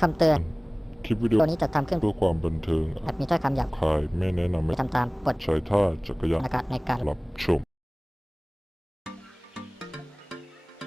คำเตือน คลิปวิดีโอตัวนี้จะทำขึ้นเพื่อความบันเทิงอาจมีถ้อยคำหยาบคายไม่แนะนำให้ไม่ทำตามบทใช้ท่าจักรยานในการในการรับชม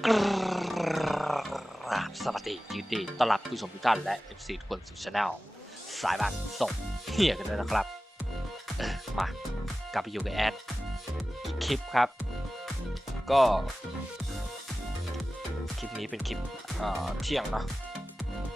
ครับสวัสดียินดีต้อนรับผู้ชมทุกท่านและ FC ทุกคนสู่ช anel สายบ้านส่งเฮียกันด้วยนะครับเออ มากลับไปอยู่กับแอดอีกคลิปครับ ก็ คลิปนี้เป็นคลิปเที่ยงเนาะ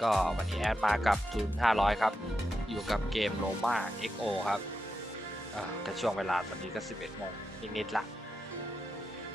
ก็วันนี้แอดมากับทุน500ครับ อยู่กับเกมโ o มา XO ครับแต่ช่วงเวลาตอนนี้ก็ 11โมงนิดๆละ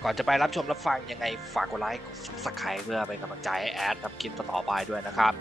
ก่อนจะไปรับชมรับฟังยังไงฝากกดไลค์กด subscribe เพื่อเป็นกำลังใจให้แอดทำคลิปต่อไปด้วยนะครับ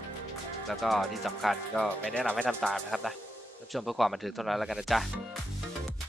แล้วก็ที่สำคัญก็ไม่แนะนำให้ทำตามนะครับนะรับชมเพื่อความบันเทิงเท่านั้นแล้วกันนะจ๊ะ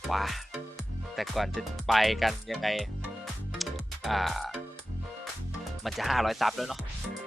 ว้าแต่ก่อนจะไปกันยังไง อ่า มันจะ500ซับแล้วเนาะ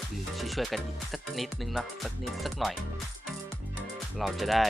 คือช่วยๆกันอีกสักนิดนึงเนาะสักนิดสักหน่อย เราจะได้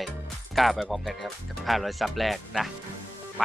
กล้าไปพร้อมกันครับกับ500ซับแรกนะไป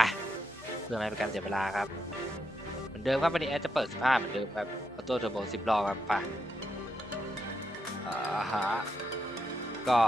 เพื่อไม่ให้เป็นการเสียเวลาครับ เหมือนเดิมครับวันนี้แอดจะเปิด 15 เหมือนเดิมครับออโต้เทอร์โบ10รอบครับไปอ่าฮะก็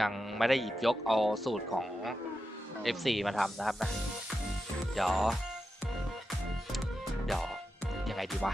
ยังไม่ได้หยิบยกเอาสูตรของ F4 มาทำนะครับนะ เดี๋ยว เดี๋ยวยังไงดีวะ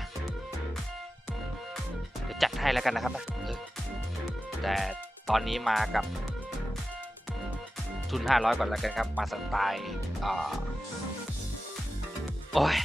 เดี๋ยวจัดให้แล้วกันนะครับนะเออแต่ตอนนี้มากับทุน 500 ก่อนแล้วกันครับ มาสไตล์อ่าโอ้ย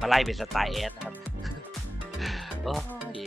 มาไล่เป็นสไตล์เอสนะครับ โอ้ย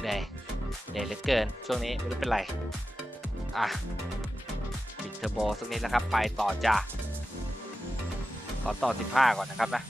เหนื่อยเหนื่อยเหลือเกิน ช่วงนี้ไม่รู้เป็นไร อะ ปิดเทอร์โบสักนิดแล้วครับ ไปต่อจ้าขอต่อ 15 ก่อนนะครับนะ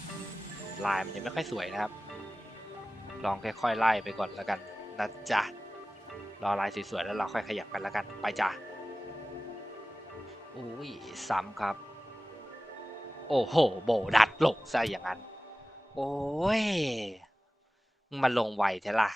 ลายมันยังไม่ค่อยสวยนะครับ ลองค่อยๆไล่ไปก่อนแล้วกันนะจ๊ะ รอลายสวยๆแล้วเราค่อยขยับกันแล้วกัน ไปจ้าอุ้ยซ้ำครับ โอ้โห โบดัดหลงซะอย่างนั้น โอ้ยมึงมาลงไวเทล่ะ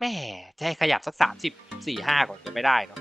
แม่จะให้ขยับสักสามสิบสี่ห้าก่อนก็ไม่ได้เนาะ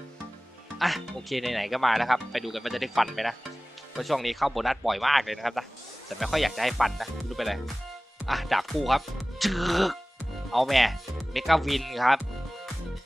อะโอเคไหนๆก็มาแล้วครับ ไปดูกันว่าจะได้ฟันไหมนะเพราะช่วงนี้เข้าโบนัสบ่อยมากเลยนะครับนะแต่ไม่ค่อยอยากจะให้ฟันนะรู้ไปเลยอะดาบคู่ครับจึกเอาแม่เมกาวินครับ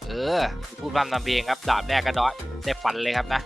เออพูดพร่ำทำเพลงครับ ดาบแรกก็ด้อยได้ฟันเลยครับนะ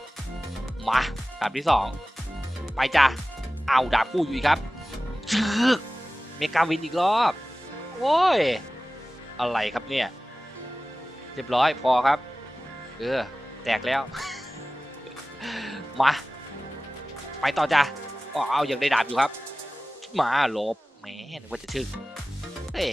มาดาบที่สองไปจ้ะเอาดาบคู่อยู่อีกครับชึกเมกาวินอีกรอบ โอ้ย อะไรครับเนี่ย เรียบร้อยพอครับ เออ แตกแล้ว มา ไปต่อจ้ะอ๋อเอายังได้ดาบอยู่ครับ มาหลบแหมนึกว่าจะชึกเอ้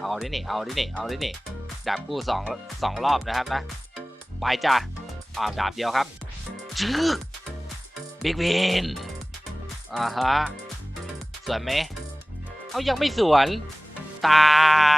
เอาดินี่ เอาดินี่ เอาดินี่ ดาบคู่สองสองรอบนะครับนะ ไปจ้ะอ้าดาบเดียวครับชื่อบิ๊กวินอ่าฮะ สวยไหม เอายังไม่สวน ตา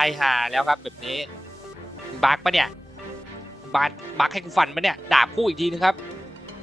ยหาแล้วครับแบบนี้ บักปะเนี่ย บักบักให้กูฟันปะเนี่ย ดาบคู่อีกทีนึงครับ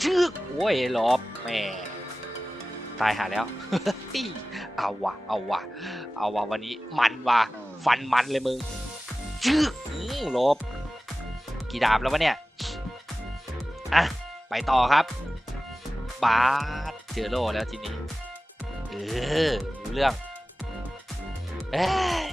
ชื่อโอ้ยลบแม่ตายหาแล้วเอาวะเอาวะเอาวะวันนี้มันวะฟันมันเลยมึงชื่ออื้อหลบ กี่ดาบแล้ววะเนี่ยอะไปต่อครับ บาสเจอโลแล้วทีนี้ เออรู้เรื่องเอ้ย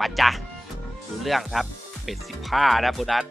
มาจ้ะรู้เรื่องครับ เป็นสิบห้านะโบนัส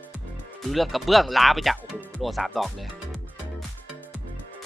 รู้เรื่องกับเบื้องล้าไปจ้ะโอ้โหโล่สามดอกเลย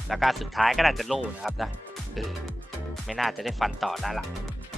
แล้วการสุดท้ายก็น่าจะโล่นะครับนะเออไม่น่าจะได้ฟันต่อแล้วล่ะ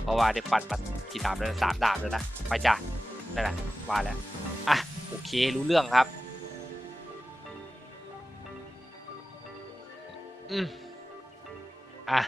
เพราะว่าได้ฟันมากี่ดาบแล้วสามดาบแล้วนะไปจ้ะนั่นแหละว่าแล้วอะโอเครู้เรื่องครับอืมอะ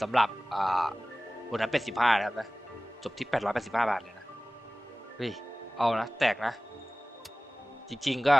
สำหรับอ่าวันนั้นเป็นสิบห้านะครับนะจบที่แปดร้อยแปดสิบห้าบาทเลยนะเฮ้ยเอานะแตกนะ จริงๆก็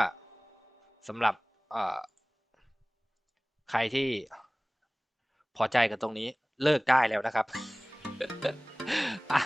สำหรับใครที่พอใจกับตรงนี้เลิกได้แล้วนะครับอะ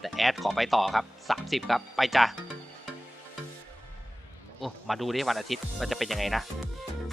แต่แอดขอไปต่อครับสามสิบครับ ไปจ้ะโอ้มาดูดิวันอาทิตย์ว่าจะเป็นยังไงนะ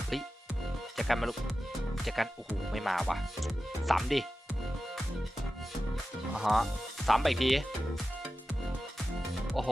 เฮ้ยจะกันมาลุกจะกันโอ้โหไม่มาวะสามดิอ่าฮะสามไปอีกที โอ้โห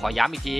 ขอย้ำอีกที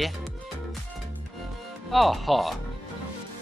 อ้โห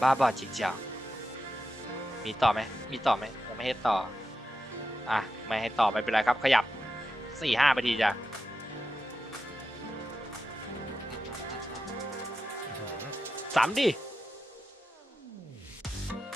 บ้าบ้าจริงจังมีต่อไหมมีต่อไหมยังไม่ให้ต่อ อะ ไม่ให้ต่อไม่เป็นไรครับ ขยับสี่ห้านาทีจ้ะสามดิ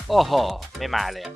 โอ้โห ไม่มาเลยอะ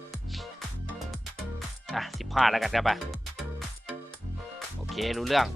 อะสิบห้าแล้วกันครับไปโอเค รู้เรื่อง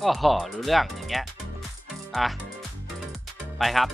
โอ้โห รู้เรื่องอย่างเงี้ย อะ ไปครับ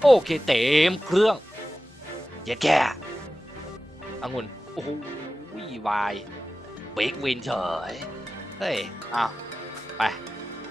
โอเคเต็มเครื่องเย็ดแก่องุ่นโอ้โหวายเบรกวินเฉยเฮ้ยอ้าวไป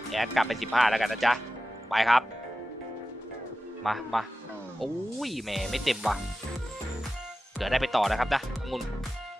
แอดกลับไปสิบห้าแล้วกันนะจ๊ะ ไปครับ มามาโอ้ยแหมไม่เต็มว่ะเดี๋ยวได้ไปต่อนะครับนะองุ่น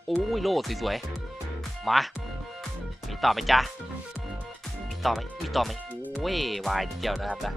โอ้ยโล่สวยๆมา มีต่อไหมจ๊ะ มีต่อไหมมีต่อไหม วายเดียวนะครับนะ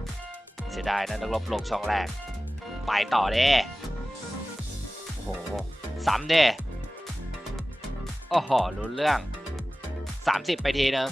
เสียดายนะต้องลบลงช่องแรก ไปต่อเด้โอ้โหซ้ำเด้โอ้โหรู้เรื่อง 30 ไปทีนึง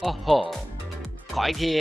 โอ้โห ขออีกที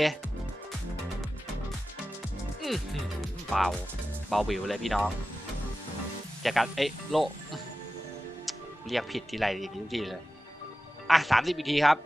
เบาเบาวิวเลยพี่น้อง จากการเอ้โลเรียกผิดทีไรอีกทีเลย อะสามสิบอีกทีครับ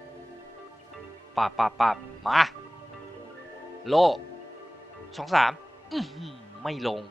ปับปับปับมา โลช่องสามไม่ลง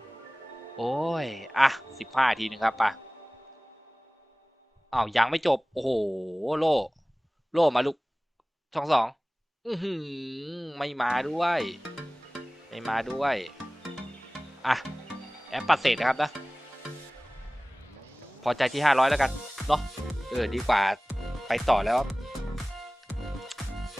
โอ้ย อะสิบห้าทีหนึ่งครับป่ะอ้าวยังไม่จบ โอ้โห โล โลมาลุกช่องสองอือหือไม่มาด้วย ไม่มาด้วย อะ แอปปัดเศษนะครับนะ พอใจที่ห้าร้อยแล้วกัน เนาะ เออ ดีกว่าไปต่อแล้ว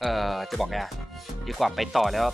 เอ่อจะบอกไงดีกว่าไปต่อแล้ว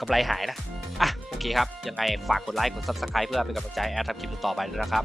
กำไรหายนะอะโอเคครับ ยังไงฝากกดไลค์กด subscribe เพื่อเป็นกำลังใจแอดทำคลิปต่อไปด้วยนะครับ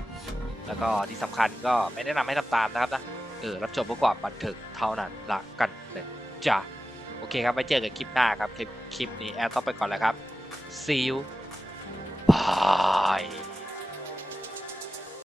แล้วก็ที่สำคัญก็ไม่แนะนำให้ทำตามนะครับนะเออรับชมเพื่อความบันเทิงเท่านั้นละกันเลยจ้าโอเคครับไว้เจอกันคลิปหน้าครับ คลิปคลิปนี้แอดต้องไปก่อนแล้วครับ see you bye